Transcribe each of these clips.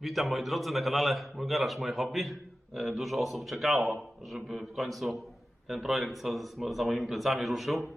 Witam moi drodzy na kanale Mój Garaż, Moje Hobby. E, Dużo osób czekało, żeby w końcu ten projekt co za moimi plecami ruszył.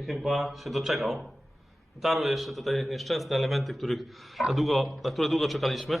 I chyba się doczekał. Dotarły jeszcze tutaj nieszczęsne elementy, których na, długo, na które długo czekaliśmy.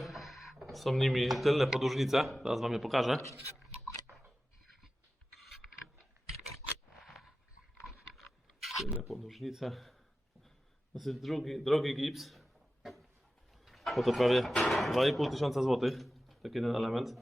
Są nimi tylne podłużnice. Teraz Wam je pokażę. Tylne podłużnice. Dosyć drogi, drogi gips. Po to prawie 2,5 tysiąca złotych, taki jeden element.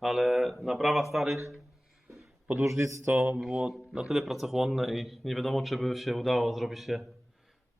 Ale naprawa starych podłużnic to było na tyle pracochłonne i nie wiadomo, czy by się udało zrobić je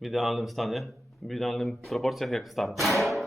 w idealnym stanie, w idealnym proporcjach jak stare.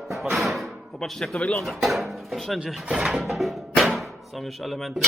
Popatrzcie, popatrzcie jak to wygląda. Wszędzie są już elementy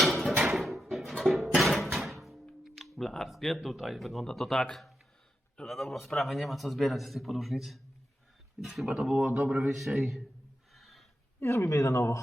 blacharskie. Tutaj wygląda to tak, że na dobrą sprawę nie ma co zbierać z tych podłużnic. Więc chyba to było dobre wyjście i, i zrobimy je na nowo.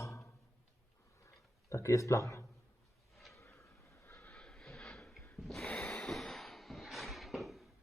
Taki jest plan.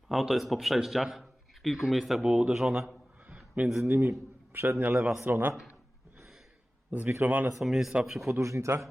Auto jest po przejściach. W kilku miejscach było uderzone. Między innymi przednia lewa strona. Zwikrowane są miejsca przy podłużnicach.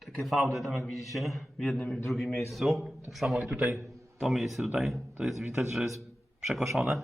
Takie fałdy tam jak widzicie w jednym i w drugim miejscu. Tak samo i tutaj to miejsce tutaj. To jest widać, że jest przekoszone.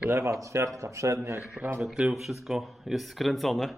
Lewa ćwiartka przednia, jak prawy tył, wszystko jest skręcone.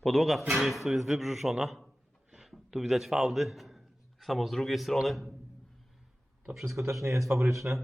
Podłoga w tym miejscu jest wybrzuszona. Tu widać fałdy. Samo z drugiej strony. To wszystko też nie jest fabryczne.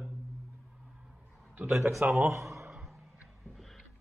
Tutaj tak samo.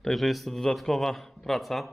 Także jest to dodatkowa praca,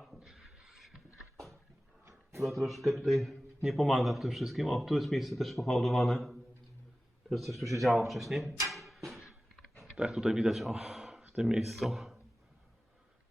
która troszkę tutaj nie pomaga w tym wszystkim. O, tu jest miejsce też pofałdowane. Też coś tu się działo wcześniej. Tak tutaj widać, o, w tym miejscu.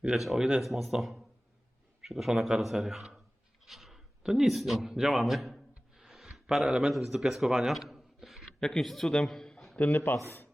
Widać, o ile jest mocno przekoszona karoseria. To nic, no, działamy. Parę elementów jest do piaskowania. Jakimś cudem tylny pas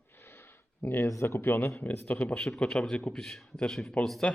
nie jest zakupiony, więc to chyba szybko trzeba będzie kupić też i w Polsce.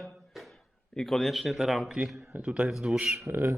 I koniecznie te ramki tutaj wzdłuż, yy,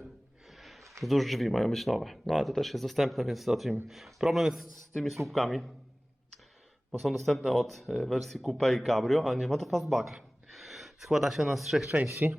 wzdłuż drzwi mają być nowe. No ale to też jest dostępne, więc załatwimy. Problem jest z tymi słupkami, bo są dostępne od y, wersji Coupe i Cabrio, ale nie ma to fastbacka. Składa się ona z trzech części.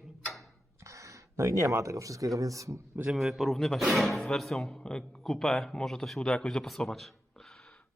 No i nie ma tego wszystkiego, więc będziemy porównywać z wersją y, Coupe. Może to się uda jakoś dopasować.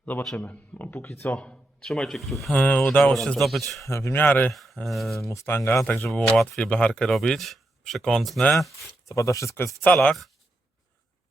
Zobaczymy. No, póki co trzymajcie kciuki. E, Udało się zdobyć wymiary e, Mustanga, tak żeby było łatwiej blacharkę robić. Przekątne. Co prawda wszystko jest w calach,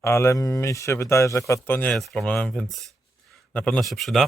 ale mi się wydaje, że akurat to nie jest problemem, więc na pewno się przyda.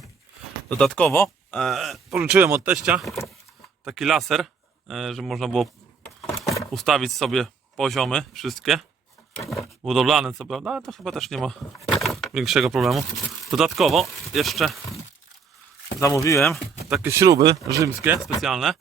Dodatkowo e, pożyczyłem od teścia taki laser, e, że można było ustawić sobie poziomy wszystkie. Budowlane co prawda, ale to chyba też nie ma większego problemu. Dodatkowo jeszcze zamówiłem takie śruby rzymskie, specjalne,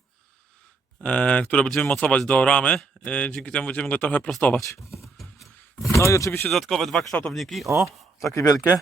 e, które będziemy mocować do ramy. E, dzięki temu będziemy go trochę prostować. No i oczywiście dodatkowe dwa kształtowniki. O, takie wielkie.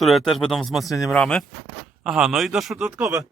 Które też będą wzmocnieniem ramy. Aha, no i doszły dodatkowe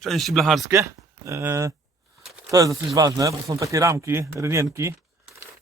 części blacharskie. E, to jest dosyć ważne, bo są takie ramki, rynienki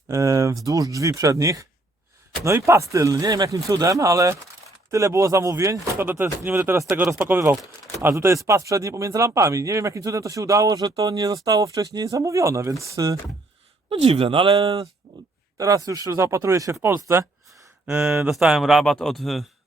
e, wzdłuż drzwi przednich. No i pas tylny. Nie wiem jakim cudem, ale tyle było zamówień. Szkoda, też nie będę teraz tego rozpakowywał. A tutaj jest pas przedni pomiędzy lampami. Nie wiem jakim cudem to się udało, że to nie zostało wcześniej zamówione, więc y, no dziwne, no ale teraz już zaopatruję się w Polsce. Dostałem rabat od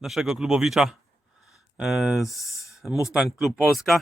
naszego klubowicza y, z Mustang Klub Polska.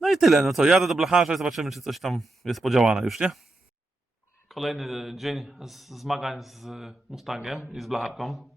No i tyle, no co, jadę do blacharza zobaczymy, czy coś tam jest podziałane już, nie? Kolejny dzień zmagań z Mustangiem i z blacharką.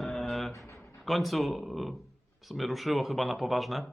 E, W końcu e, w sumie ruszyło chyba na poważne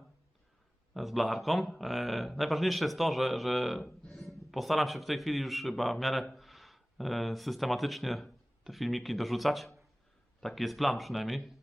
e, z blacharką. E, Najważniejsze jest to, że, że postaram się w tej chwili już chyba w miarę e, systematycznie te filmiki dorzucać. Taki jest plan przynajmniej.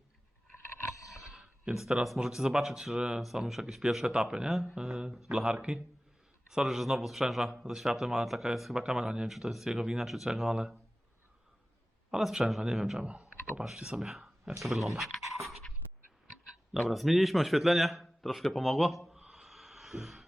Więc teraz możecie zobaczyć, że są już jakieś pierwsze etapy nie? Z blacharki. Sorry, że znowu sprzęża ze światłem, ale taka jest chyba kamera. Nie wiem, czy to jest jego wina, czy czego, ale. Ale sprzęża, nie wiem czemu. Popatrzcie sobie, jak to wygląda. Dobra, zmieniliśmy oświetlenie, troszkę pomogło.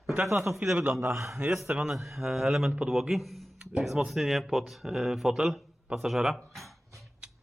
I tak to na tą chwilę wygląda. Jest stawiony e, element podłogi i wzmocnienie pod e, fotel pasażera.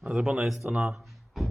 Zrobione jest to na,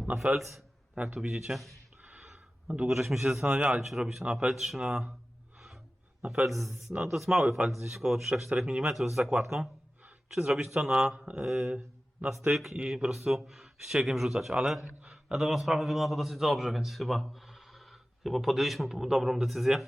na felc, tak jak tu widzicie. Długo żeśmy się zastanawiali, czy robić to na felc, czy na na z- no to jest mały felt, gdzieś około 3-4 mm z zakładką, czy zrobić to na, y, na styk i po prostu ściegiem rzucać, ale na dobrą sprawę wygląda to dosyć dobrze, więc chyba, chyba podjęliśmy dobrą decyzję.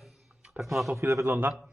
Tak to na tą chwilę wygląda.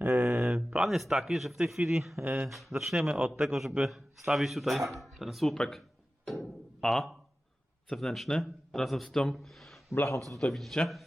E, Plan jest taki, że w tej chwili e, zaczniemy od tego, żeby wstawić tutaj ten słupek A zewnętrzny razem z tą blachą, co tutaj widzicie.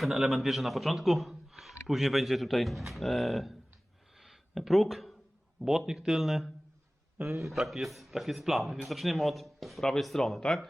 Ten element bierze na początku, później będzie tutaj e, próg, błotnik tylny. I taki jest, taki jest plan. Więc zaczniemy od prawej strony, tak?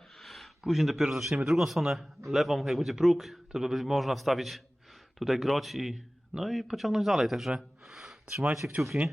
Później dopiero zaczniemy drugą stronę, lewą, jak będzie próg, to będzie można wstawić tutaj groć i no i pociągnąć dalej. Także trzymajcie kciuki.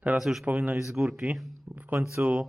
Teraz już powinno iść z górki. W końcu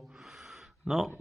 no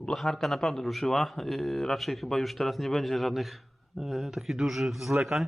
blacharka naprawdę ruszyła. Yy, raczej chyba już teraz nie będzie żadnych yy, takich dużych zwlekań,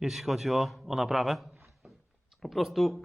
jeśli chodzi o, o naprawę. Po prostu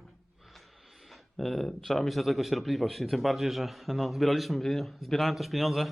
yy, trzeba mieć do tego cierpliwość. I tym bardziej, że no, zbieraliśmy, zbierałem też pieniądze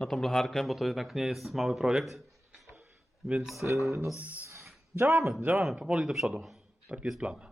na tą blacharkę, bo to jednak nie jest mały projekt. Więc no, działamy, działamy powoli do przodu. Taki jest plan.